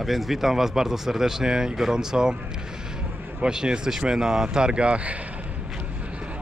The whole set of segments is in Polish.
A więc witam Was bardzo serdecznie i gorąco. Właśnie jesteśmy na targach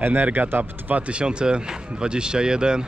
Energatap 2021.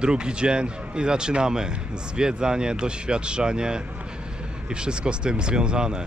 Drugi dzień i zaczynamy. Zwiedzanie, doświadczanie i wszystko z tym związane.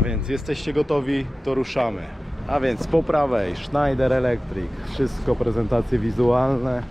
A więc jesteście gotowi, to ruszamy. A więc po prawej Schneider Electric. Wszystko prezentacje wizualne,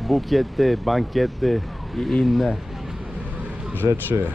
bukiety, bankiety i inne rzeczy.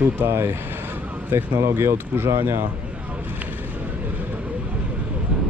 Tutaj technologie odkurzania,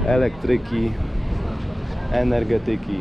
elektryki, energetyki.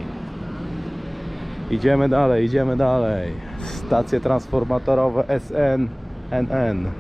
Idziemy dalej, idziemy dalej. Stacje transformatorowe SN, NN.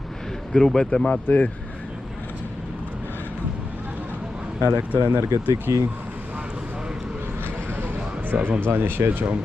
Grube tematy elektroenergetyki, zarządzanie siecią.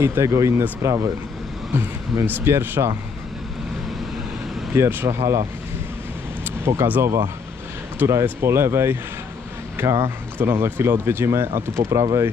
I tego inne sprawy. Więc pierwsza pierwsza hala pokazowa, która jest po lewej K, którą za chwilę odwiedzimy, a tu po prawej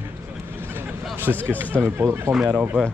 wszystkie systemy po- pomiarowe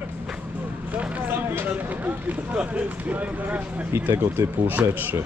i tego typu rzeczy.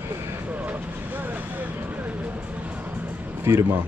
Firma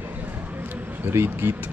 Readgit.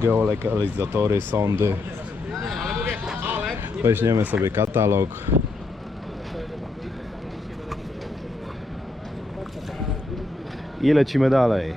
Geolokalizatory, sondy. Weźmiemy sobie katalog. I lecimy dalej.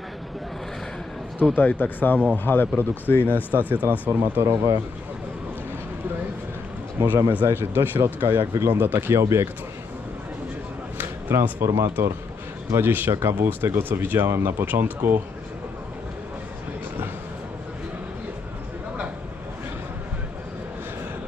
Tutaj tak samo hale produkcyjne, stacje transformatorowe. Możemy zajrzeć do środka, jak wygląda taki obiekt. Transformator 20 kW z tego co widziałem na początku.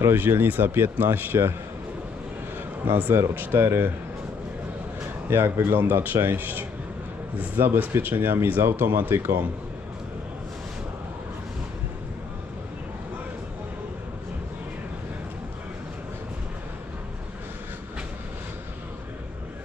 Rozdzielnica 15 na 0,4. Jak wygląda część z zabezpieczeniami, z automatyką.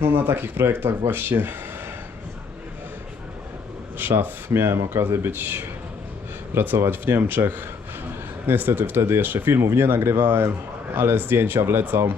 No na takich projektach właśnie szaf miałem okazję być pracować w Niemczech. Niestety wtedy jeszcze filmów nie nagrywałem, ale zdjęcia wlecą.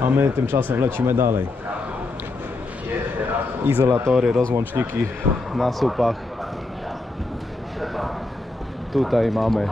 A my tymczasem lecimy dalej. Izolatory, rozłączniki na słupach. Tutaj mamy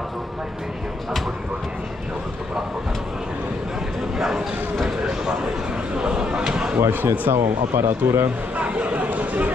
właśnie całą aparaturę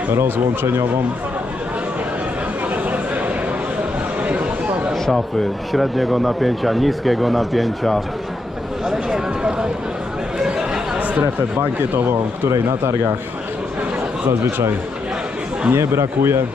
rozłączeniową. Szafy średniego napięcia, niskiego napięcia. Strefę bankietową, której na targach zazwyczaj nie brakuje.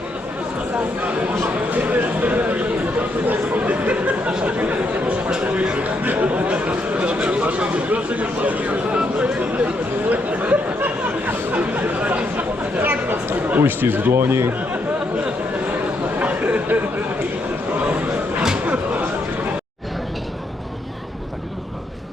Uścisk dłoni.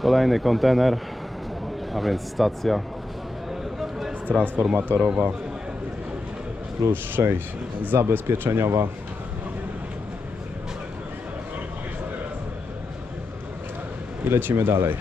Kolejny kontener, a więc stacja transformatorowa plus część zabezpieczeniowa. I lecimy dalej.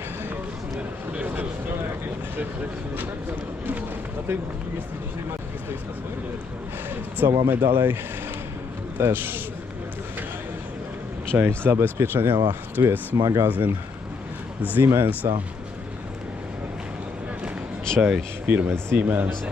Co mamy dalej? Też część zabezpieczeniowa. Tu jest magazyn Siemensa. Część firmy Siemens.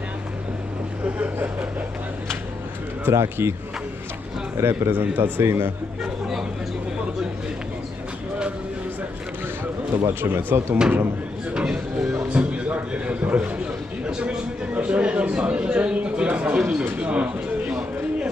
Traki reprezentacyjne. Zobaczymy co tu możemy.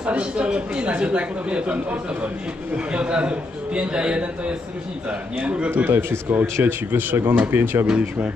Ale się to przypina, że tak to wie pan o co chodzi. Nie od razu 5 a 1 to jest różnica, nie? Tutaj wszystko od sieci wyższego napięcia mieliśmy.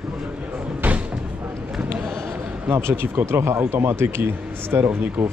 Naprzeciwko trochę automatyki, sterowników,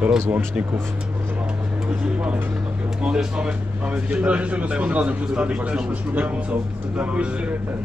rozłączników.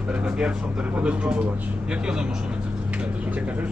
Taryfę pierwszą, taryfę drugą. Jakie one muszą być? Ciekawiesz?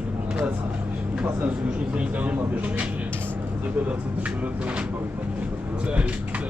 Ma sensu, już nic nie ma, wiesz.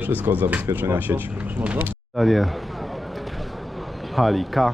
Wszystko od zabezpieczenia sieci. Zdanie hali K.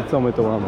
I co my tu mamy?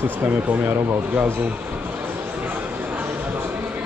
Systemy pomiarowe od gazu.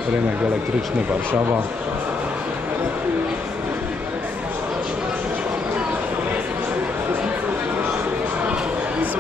Rynek elektryczny Warszawa.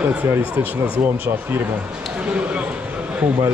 Specjalistyczne złącza firmy Hummel.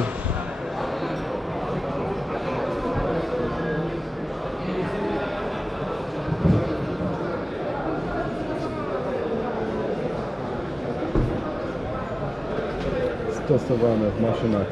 Stosowane w maszynach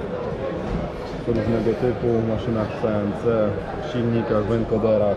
różnego typu, maszynach CNC, silnikach, wenkoderach.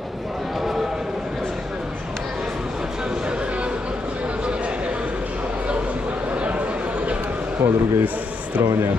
Po drugiej stronie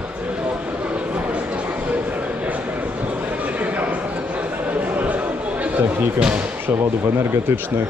technika przewodów energetycznych.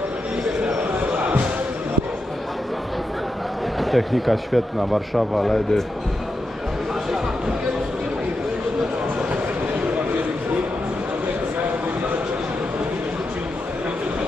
Technika świetna, Warszawa, LEDy.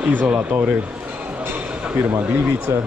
Izolatory, firma Gliwice.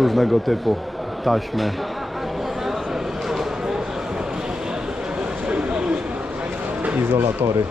Różnego typu taśmy. Izolatory.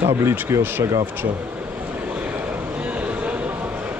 Tabliczki ostrzegawcze.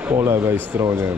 Po lewej stronie.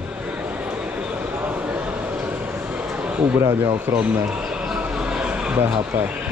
Ubrania ochronne. BHP.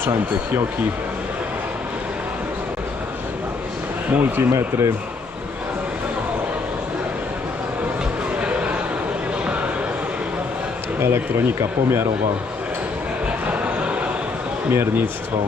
Sprzęty Hioki, multimetry, elektronika pomiarowa, miernictwo.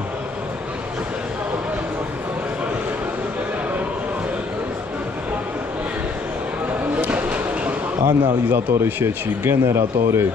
Analizatory sieci, generatory,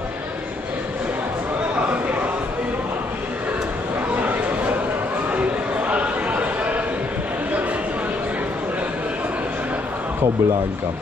Koblanka.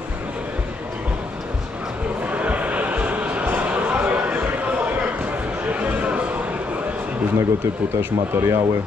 Różnego typu też materiały.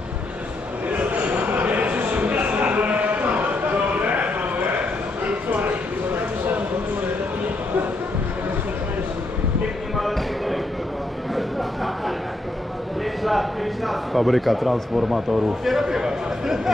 Fabryka transformatorów.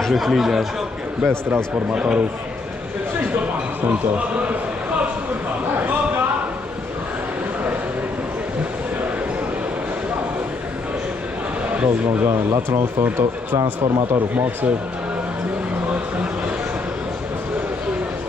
Żychlinie bez transformatorów. Są to rozwiązane dla transformato- transformatorów mocy.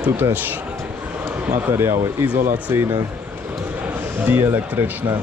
Tu też materiały izolacyjne, dielektryczne.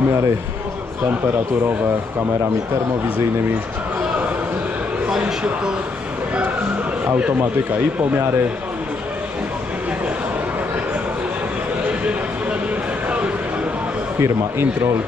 Pomiary temperaturowe kamerami termowizyjnymi. Pali się to automatyka i pomiary. Firma Introl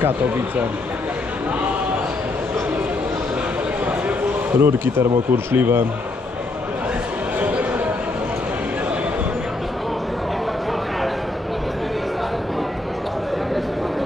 Katowice. Rurki termokurczliwe.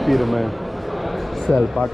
Firmy Selpak.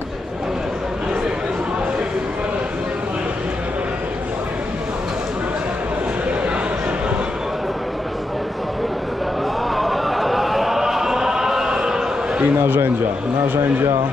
i narzędzia. Narzędzia,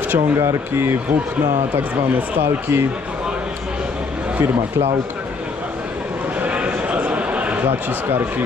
wciągarki, włókna, tak zwane stalki. Firma Klauk. Zaciskarki.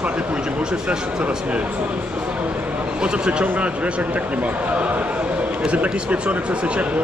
Czwarty pójdzie, bo już jest też coraz mniej. Po co przeciągać, wiesz, jak i tak nie ma. Jestem taki spieprzony przez te ciepło.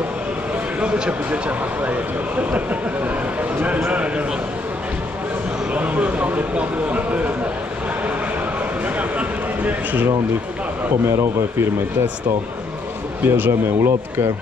No bo ciepło dzieciak nakleje. Nie, nie, nie. Przyrządy pomiarowe firmy Testo. Bierzemy ulotkę.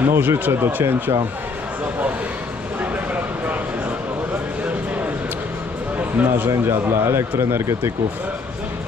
Nożycze do cięcia. Narzędzia dla elektroenergetyków.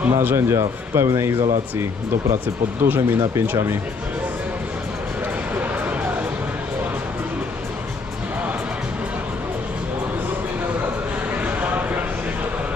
Narzędzia w pełnej izolacji do pracy pod dużymi napięciami.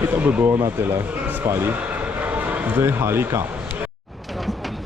I to by było na tyle z pali w.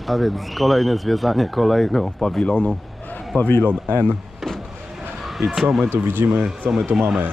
A więc kolejne zwiedzanie kolejnego pawilonu, pawilon N. I co my tu widzimy, co my tu mamy?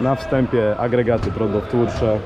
Na wstępie agregaty prądowtórcze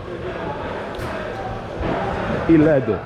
i LEDy.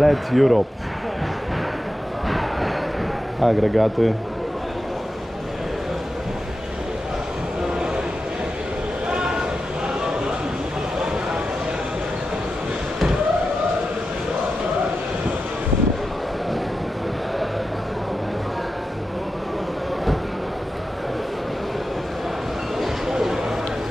LED Europe. Agregaty.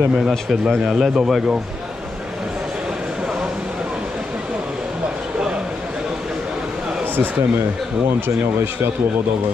Systemy naświetlania LEDowego. Systemy łączeniowe, światłowodowe.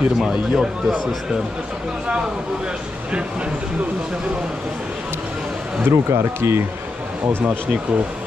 Firma JD System. Drukarki oznaczników.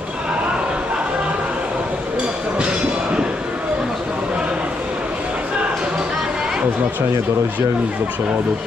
Oznaczenie do rozdzielnic, do przewodów.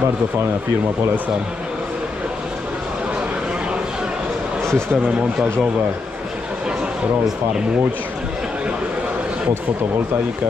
Bardzo fajna firma, polecam. Systemy montażowe Roll Farm Łódź pod fotowoltaikę.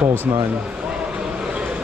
Poznań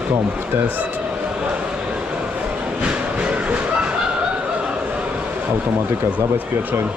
Komp Test Automatyka zabezpieczeń.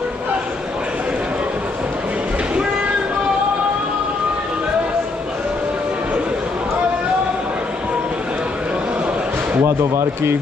Ładowarki.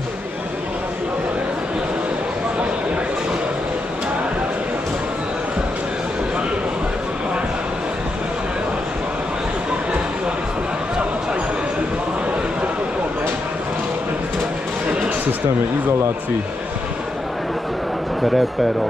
Systemy izolacji Repero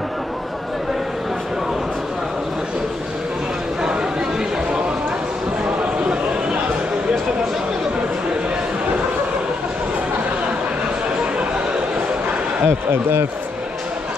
F&F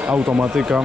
automatyka.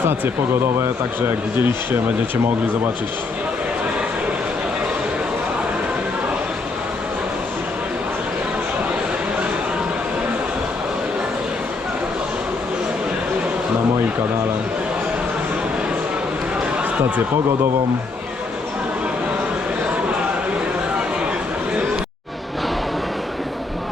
Stacje pogodowe, także jak widzieliście będziecie mogli zobaczyć na moim kanale stację pogodową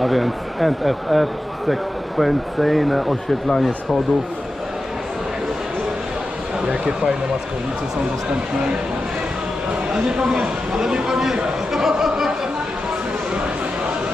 A więc NFF, sekwencyjne oświetlanie schodów. Jakie fajne maskowice są dostępne.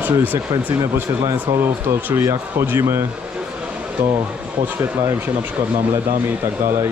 Czyli sekwencyjne podświetlanie schodów, to czyli jak wchodzimy, to podświetlają się na przykład nam LEDami i tak dalej.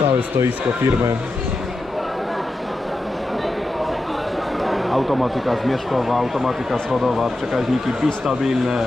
Całe stoisko firmy. automatyka zmierzchowa, automatyka schodowa, przekaźniki bistabilne,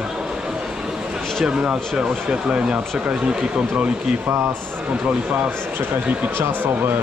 ściemnacze oświetlenia, przekaźniki kontroliki faz, kontroli faz, przekaźniki czasowe,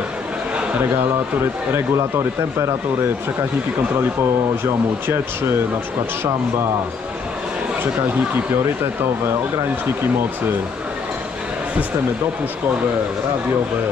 regulatory, regulatory temperatury, przekaźniki kontroli poziomu cieczy, na przykład szamba, przekaźniki priorytetowe, ograniczniki mocy, systemy dopuszkowe, radiowe,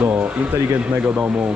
do inteligentnego domu,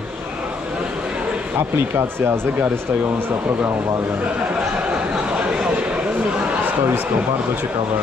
aplikacja, zegary stojące, oprogramowane. stoisko, bardzo ciekawe.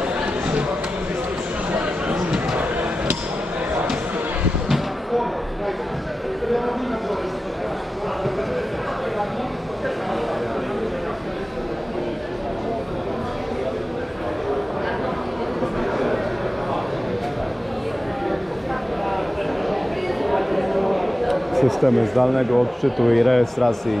Systemy zdalnego odczytu i rejestracji,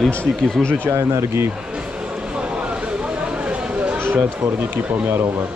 liczniki zużycia energii, przetworniki pomiarowe,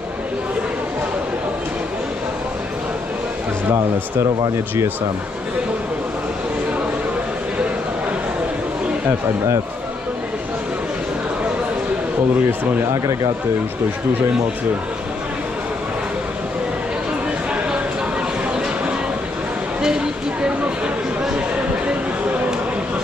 zdalne sterowanie GSM, FMF. Po drugiej stronie agregaty już dość dużej mocy.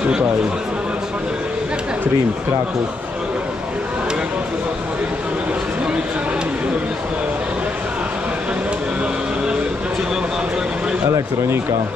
Tutaj Trim Kraków. Elektronika.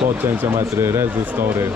Potencjometry, rezystory.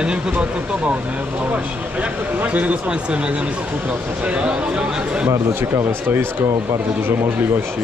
A ja nie wiem kto to akceptował, nie? Bo którego z Państwem jak jest współpraca, prawda? Bardzo ciekawe stoisko, bardzo dużo możliwości.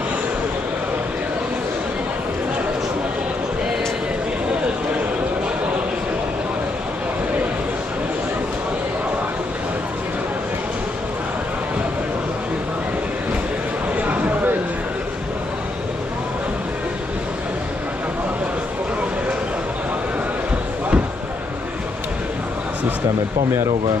Systemy pomiarowe.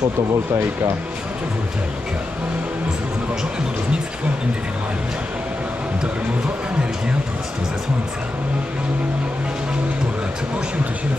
Fotowoltaika. Fotowoltaika. Zrównoważone budownictwo indywidualne. Darmowa energia prosto ze słońca. Ponad 8000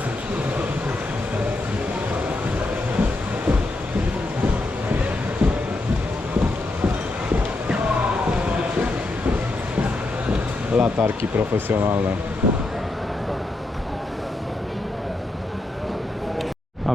latarki profesjonalne.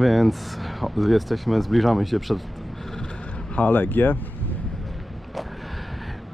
Więc jesteśmy, zbliżamy się przed halę G.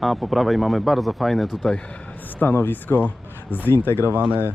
A po prawej mamy bardzo fajne tutaj stanowisko zintegrowane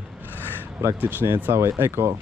praktycznie całej eko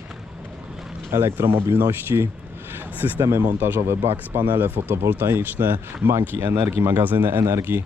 elektromobilności. Systemy montażowe, BAX, panele fotowoltaiczne, banki energii, magazyny energii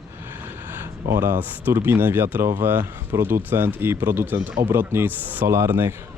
oraz turbiny wiatrowe, producent i producent obrotnic solarnych.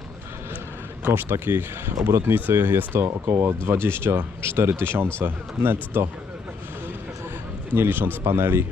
Koszt takiej obrotnicy jest to około 24 tysiące netto, nie licząc paneli.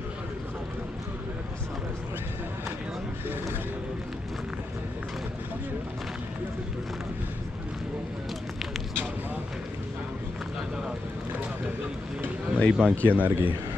No i banki energii.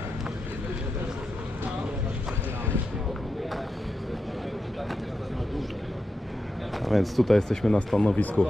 Więc tutaj jesteśmy na stanowisku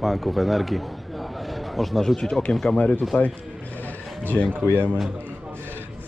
banków energii. Można rzucić okiem kamery tutaj. Dziękujemy.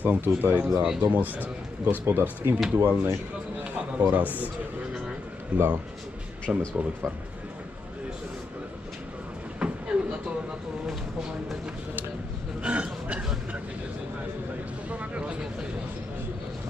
Są tutaj dla domostw, gospodarstw indywidualnych oraz dla przemysłowych farm.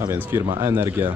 A więc firma Energia,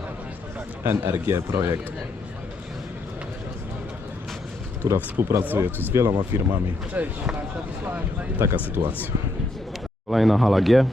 NRG Projekt, która współpracuje tu z wieloma firmami. Taka sytuacja. Kolejna hala G.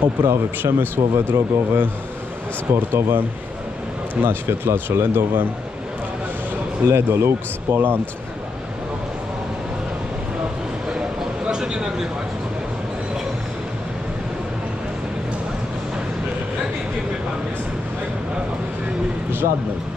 Oprawy przemysłowe, drogowe, sportowe, naświetlacze LEDowe, LEDolux, Poland. Proszę nie nagrywać. usado mesmo.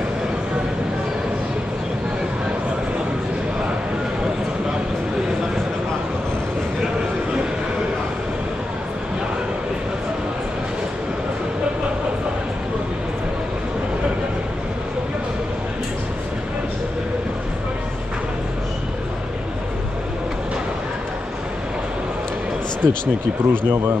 Wtyczniki próżniowe.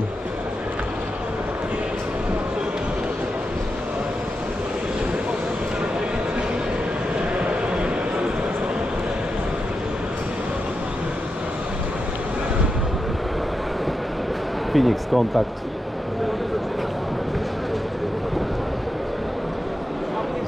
Phoenix Contact.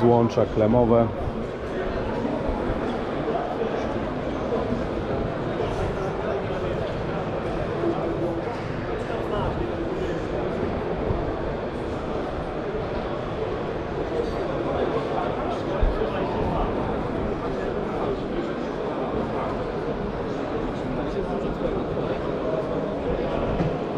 Złącza klemowe.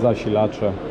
Zasilacze.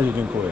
是有点贵